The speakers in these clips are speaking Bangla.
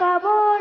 গাবো।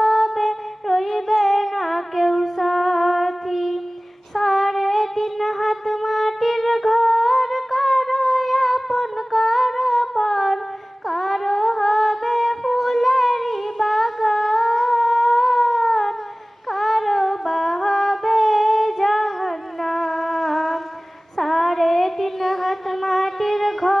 دیکھا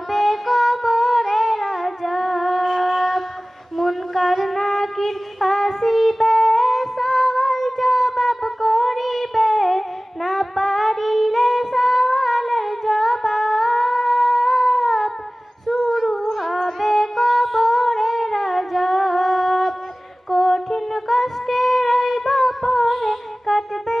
কষ্টে রইব পরে কাটবে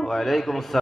ওয়ালাইকুম আসসালাম